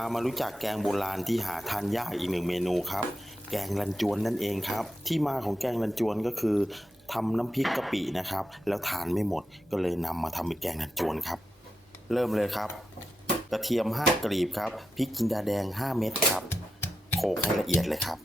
ามารู้จักแกงโบราณที่หาทานยากอีกหนึ่งเมนูครับ แกงรันจวนนั่นเองครับ ที่มาของแกงรันจวนก็คือทำน้ำพริกกะปินะครับ แล้วทานไม่หมดก็เลยนำมาทำเป็นแกงรันจวนครับ เริ่มเลยครับ กระเทียม 5กลีบครับพริกจินดาแดง 5 เม็ดครับโขลกให้ละเอียดเลยครับ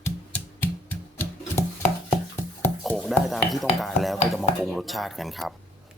โขลกได้ตามที่ต้องการแล้วก็จะมาปรุงรสชาติกันครับ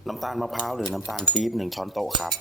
น้ำตาลมะพร้าวหรือน้ำตาลปี๊บ1ช้อนโต๊ะครับ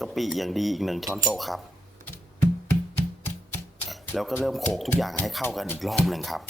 กะปิอย่างดีอีก 1 ช้อนโต๊ะครับ แล้วก็เริ่มโขลกทุกอย่างให้เข้ากันอีกรอบหนึ่งครับ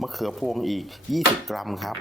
มะเขือพวงอีก 20 กรัมครับ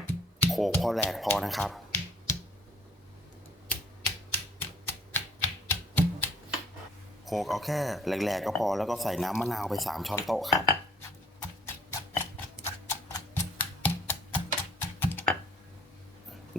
โขลกพอแหลกพอนะครับโขลกเอาแค่แหลกๆก็พอแล้วก็ใส่น้ำมะนาวไป 3 ช้อนโต๊ะครับ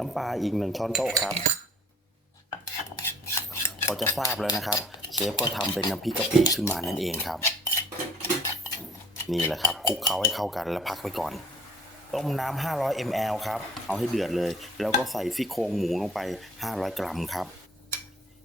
น้ำปลาอีก1ช้อนโต๊ะครับ พอจะทราบแล้วนะครับ เชฟก็ทำเป็นน้ำพริกกะปิขึ้นมานั่นเองครับ นี่แหละครับคลุกเคล้าให้เข้ากันแล้วพักไว้ก่อน ต้มน้ำ500 ml ครับ เอาให้เดือดเลย แล้วก็ใส่ซี่โครงหมูลงไป 500 กรัมครับ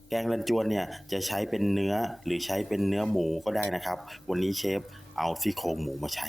แกงรันจวนเนี่ยจะใช้เป็นเนื้อหรือใช้เป็นเนื้อหมูก็ได้นะครับ วันนี้เชฟเอาซี่โครงหมูมาใช้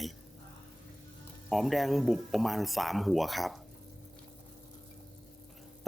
หอมแดงบุบประมาณ 3 หัวครับ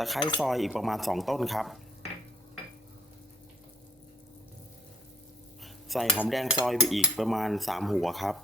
ตะไคร้ซอยอีกประมาณ 2 ต้นครับ ใส่หอมแดงซอยไปอีกประมาณ 3 หัวครับ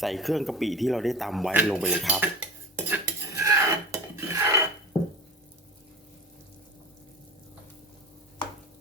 ใส่เครื่องกะปิที่เราได้ตำไว้ลงไปเลยครับ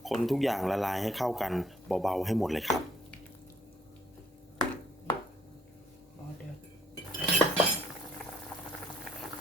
คนทุกอย่างละลายให้เข้ากันเบาๆให้หมดเลยครับ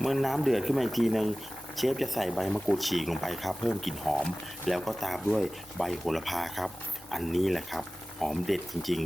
เมื่อน้ำเดือดขึ้นมาอีกทีหนึ่งเชฟจะใส่ใบมะกรูดฉีกลงไปครับ เพิ่มกลิ่นหอม แล้วก็ตามด้วยใบโหระพาครับ อันนี้แหละครับ หอมเด็ดจริง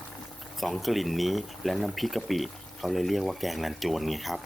ๆสองกลิ่นนี้และน้ำพริกกะปิเขาเลยเรียกว่าแกงรันจวนไงครับ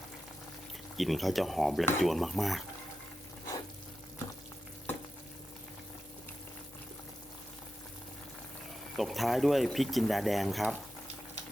กลิ่นเขาจะหอมรันจวนมากๆตบท้ายด้วยพริกจินดาแดงครับ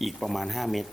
อีกประมาณ 5 เม็ด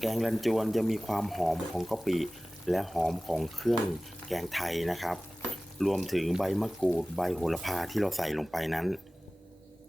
แกงรันจวนจะมีความหอมของกะปิและหอมของเครื่องแกงไทยนะครับ รวมถึงใบมะกรูดใบโหระพาที่เราใส่ลงไปนั้น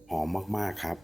หอมมากๆครับ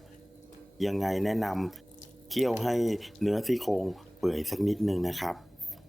ยังไงแนะนำเคี่ยวให้เนื้อซี่โครงเปื่อยสักนิดนึงนะครับ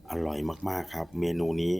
อร่อยมากๆครับ เมนูนี้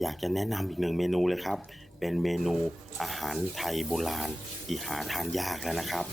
อยากจะแนะนำอีกหนึ่งเมนูเลยครับ เป็นเมนูอาหารไทยโบราณที่หาทานยากแล้วนะครับ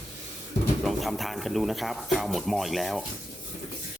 ลองทำทานกันดูนะครับข้าวหมดหม้ออีกแล้ว